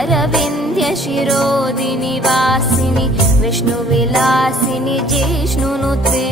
गिरिवरविन्द्यशिरोदिनि वासिनि विष्णुविलासिनि जिष्णुनुते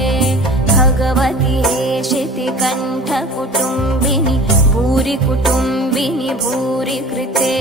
भगवति हेशितिकण्ठकुटुम्बिनि भूरि कुटुम्बिनि भूरि कृते।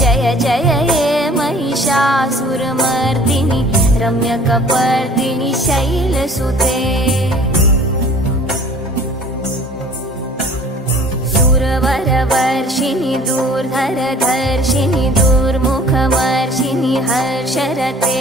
जय जय हे महिषासुरमर्दिनि रम्यकपर्दिनि शैलसुते सुरवरवर्षिणि दूर्धरधर्षिणि दूर्मुखमर्षिणि हर्षरते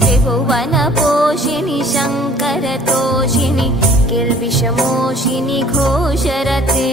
त्रिभुवनपोषिणि शङ्करतोषिणि किल्बिषमोषिनि घोषरते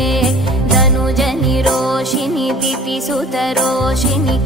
धनुजनि रोषिणि दितिसुतरोषिणि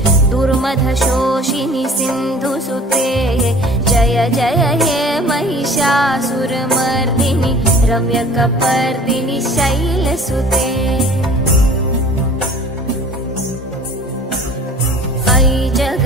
सिन्धुसुते जय जय हे महिषासुरमर्दिनि रम्यकपर्दिनि शैलसुते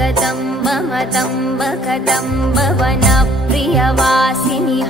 जगदम्ब मतम्ब कदम्ब वनप्रियवासिनि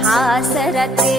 हासरते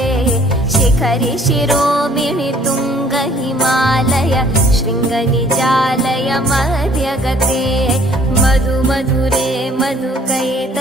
शिखरि शिरोमिणि तुङ्ग हिमालय शृङ्गनिजालय मध्यगते। मधु मधुरे मधुकैतभगन्धिनि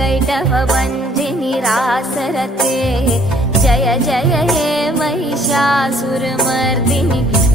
कैटभवन्धिनि रासरते जय जय हे महिषासुरमर्दिनि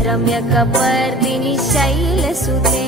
रम्यकपर्दिनि शैलसुते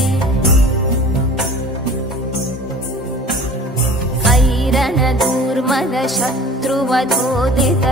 ऐरणदूर्मद शत्रुवधोदित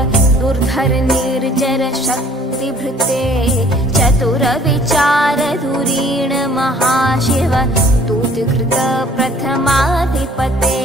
दुर्धर निर्जर शक्तिभृते चतुरविचारधुरीण महाशिव दूतकृत प्रथमाधिपते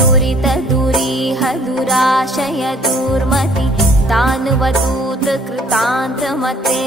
दुरित दुरीह दुराशय दूर्मति दानवदूत कृतान्तमते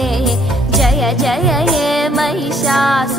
जय जय हे महिषासुरमर्दिनि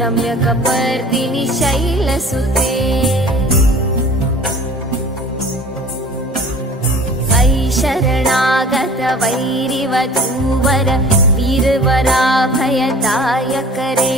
रम्यकपर्दिनि शैलसुते वैरिवधूवर वीरवराभयदायकरे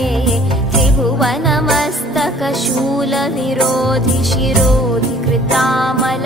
त्रिभुवनमस्तकशूलविरोधि शिरोधि कृतामलशूलकरे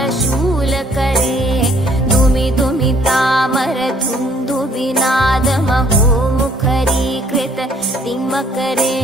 दुमि दुमि तामर धुन्धुविनादमहो मुखरीकृत तिमकरे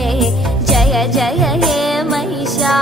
जय जय हे महिषासुरमर्दिनि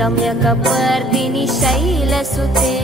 रम्यकपर्दिनि शैलसुते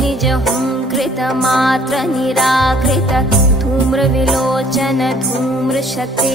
निज हुङ्कृतमात्र निराकृत धूम्रविलोचन धूम्रशते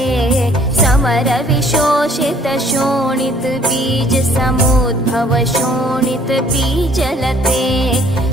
समरविशोषित शोणित बीज समुद्भव शोणित बीजलते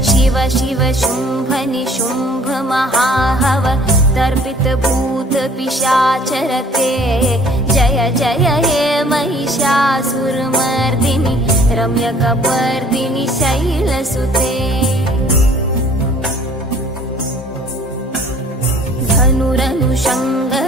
शिव शिव शुम्भ निशुम्भ महाहव तर्पित भूत पिशाचरते जय जय हे महिषासुरमर्दिनि रम्यकपर्दिनि शैलसुते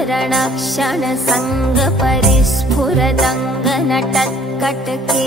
परिस्फुरदङ्गनटत्कटके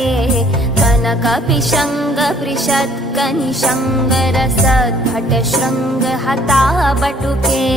कनकपिशङ्ग पृषत्कनिशङ्गरसद्भट शृङ्ग हताबटुके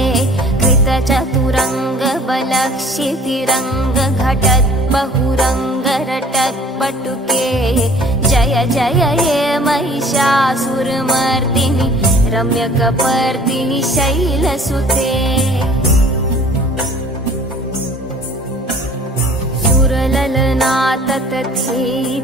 कृतचतुरङ्ग बलक्षितिरङ्ग घटत् बहुरङ्गरटत्पटुके जय जय हे महिषासुरमर्दिनि रम्यकपर्दिनि शैलसुते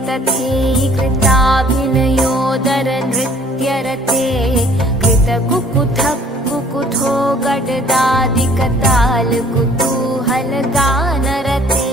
तथेयि कृताभिनयोदर नृत्यरते कृतकुकुथः कुकुथो गडदादिकताल कुतूहल गानरते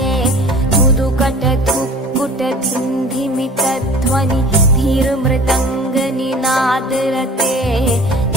मुदुकट थुक्कुट धिन्धिमितध्वनि धीर्मृदङ्गनिनादरते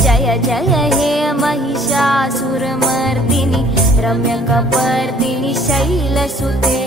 जय जय हे महिषासुरमर्दिनि रम्यक रम्यकपर्दिनि शैलसुते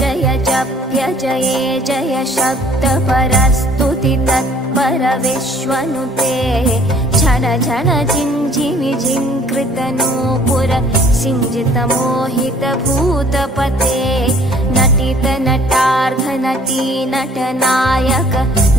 जय जप्य जये जय शब्दपरस्तुति तत्परविश्वनुते झन झन जिञ्झिमि जिङ्कृतनूपुर सिञ्जितमोहितभूतपते नटित नटार्ध नटी नटनायक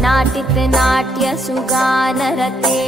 नाटित नाट्यसुगानरते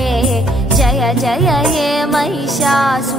जय जय हे महिषासुरमर्दिनि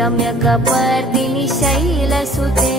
रम्यकपर्दिनि शैलसुते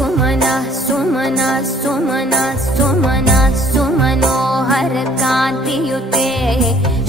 सुमना सुमना सुमना सुमना सुमनोहर कान्तियुते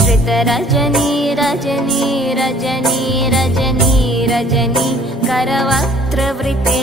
श्रितरजनी रजनी रजनी रजनी रजनी करवक्त्रवृते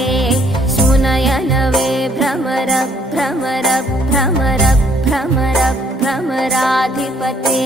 सुनयनवे भ्रमर भ्रमर भ्रमर भ्रमर भ्रमराधिपते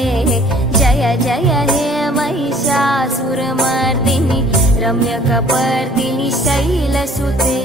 जय जय हे महिषासुरमर्दिनि रम्यकपर्दिनि शैलसुते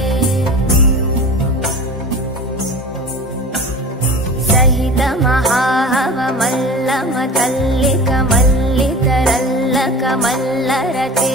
महाहवमल्लमतल्लिकमल्लिकरल्लकमल्लरते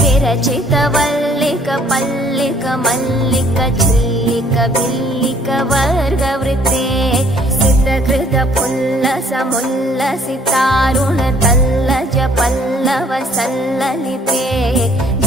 विरचितवल्लिक पल्लिक मल्लिक चिल्लिक बिल्लिक वर्गवृते सितकृत पुल्लसमुल्लसितारुण तल्लज पल्लव सल्ललिते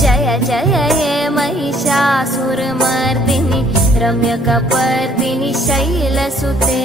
जय जय हे महिषासुरमर्दिनि रम्यकपर्दिनि शैलसुते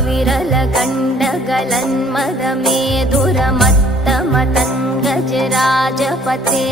अविरलकण्डगलन्मदमेदुरमत्तमतङ्गजराजपते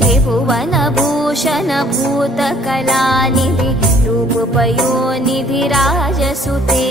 त्रिभुवनभूषणभूतकलानिधि रूपपयोनिधिराजसुते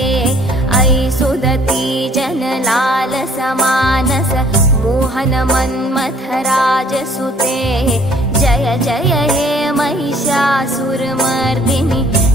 अयि सुदती जनलाल समानस मोहन मन्मथराजसुते जय जय हे महिषासुरमर्दिनि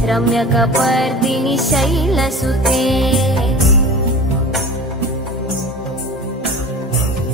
रम्यकपर्दिनि शैलसुते।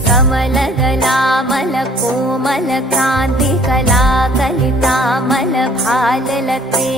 कमलगलामलकोमलकान्तिकलाकलितामलभाललते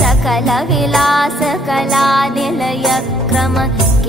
सकलविलासकलानिलयक्रम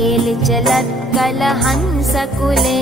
केलिचलत्कलहंसकुले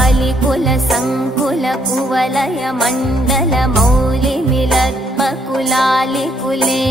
अलिकुलसङ्कुलकुवलयमण्डलमौलिमिलद्मकुलालिकुले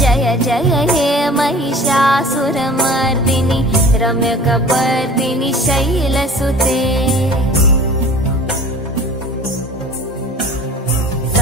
जय जय हे महिषासुरमर्दिनि रम्यकपर्दिनि शैलसुते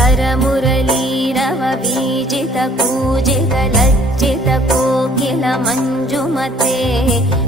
करमुरलीरवबीजित पूजित लज्जित कोकिल मञ्जुमते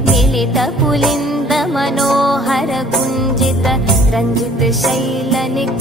मिलित पुलिन्द मनोहर कुञ्जित रञ्जित शैलनिकुञ्जगते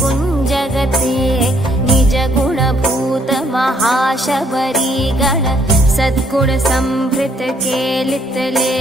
निज गुणभूत महाशबरीगण सद्गुण संभृत केलितले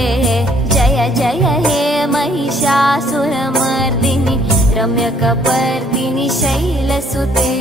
जय जय हे महिषासुरमर्दिनि रम्यकपर्दिनि शैलसुते।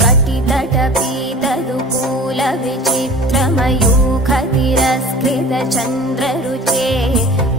कटितटपीतदुकूलविचित्रमयूखतिरस्कृतचन्द्ररुचे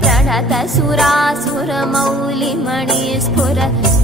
प्रणतसुरासुरमौलिमणिस्फुर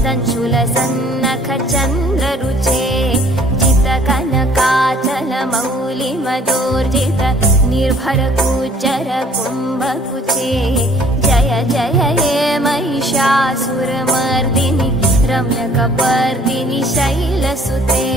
दंशुलसन्नखचन्द्ररुचे जितकनकाचलमौलिमदोर्जित निर्भरकुचर कुम्भकुचे। जय जय हे महिषासुरमर्दिनि रम्यकपर्दिनि शैलसुते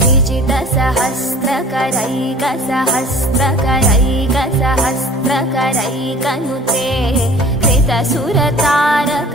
विजितसहस्रकरैकसहस्रकरैकसहस्रकरैकनुते कृतसुरतारक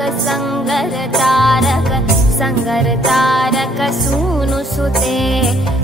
सङ्गरतारक सङ्गरतारक सूनुसुते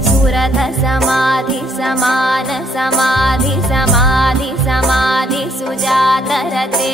सुरथ समाधि समान समाधि समाधि समाधि सुजातरते।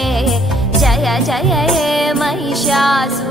जय जय हे महिषासुरमर्दिनि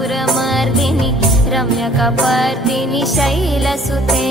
रम्यकपर्दिनि शैलसुते।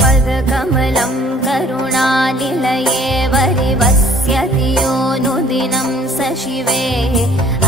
पदकमलं करुणानिलये वरिवस्यति योनुदिनं स शिवे।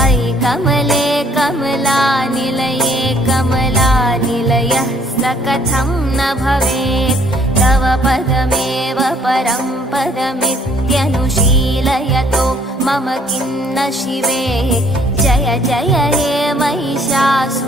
अयि कमले कमलानिलये कमलानिलयः स कथं न भवेत्। तव पदमेव परं पदमित्यनुष यतो मम किन्न शिवे। जय जय हे महिषासुरमर्दिनि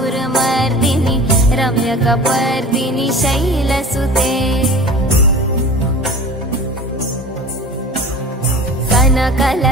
रम्यकपर्दिनि शैलसुते। कनकल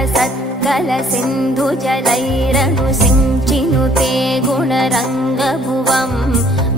सिन्धुजलैरनुसिञ्चिनुते गुणरङ्गभुवम्।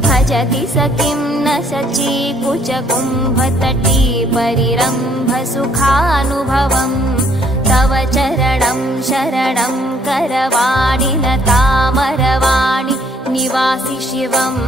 भजति स किं न शची कुचकुम्भतटी परिरम्भसुखानुभवम्। तव चरणं शरणं करवाणि न तामरवाणि निवासि शिवम्।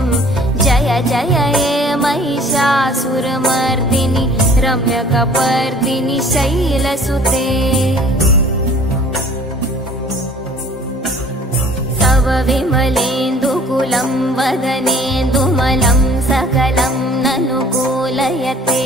जय जय हे महिषासुरमर्दिनि रम्यकपर्दिनि शैलसुते विमलेन्दुकुलं वदनेन्दुमलं सकलं ननुकूलयते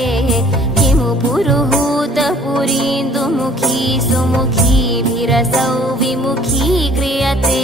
किमु पुरुहूतपुरीन्दुमुखी सुमुखीभिरसौ विमुखी क्रियते।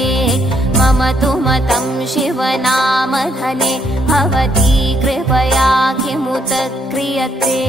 मम तु मतं शिवनामधने भवती कृपया किमुत क्रियते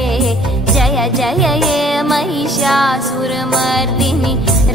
जय जय ये महिषासुरमर्दिनि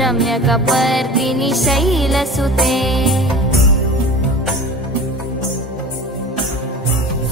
रम्यकपर्दिनि शैलसुते।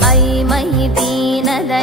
अयि मयि दीनदयालुतया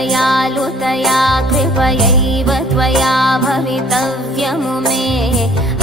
कृपयैव त्वया भवितव्यमु मे।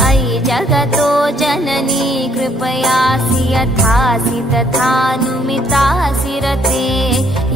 अयि जगतो जननी कृपयासि यथासि तथानुमितासि रते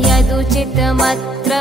यदुचितमत्र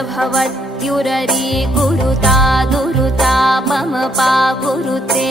भवत्युररी कुरुता दुरुता मम पाकुरुते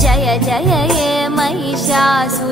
जय जय ये महिषासुरमर्दिनि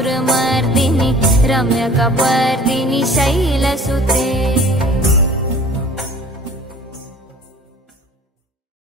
रम्यकपर्दिनि शैलसुते